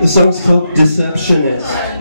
The song's called Deceptionist.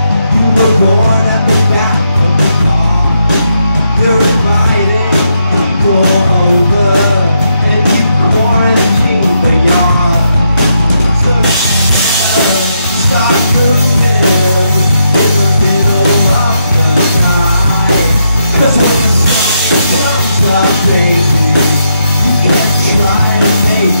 The song's called Deceptionist.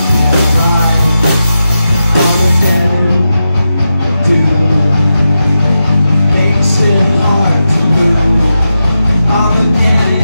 Armageddon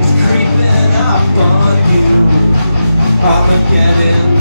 is creeping up on you. Armageddon Armageddon is creeping up on you.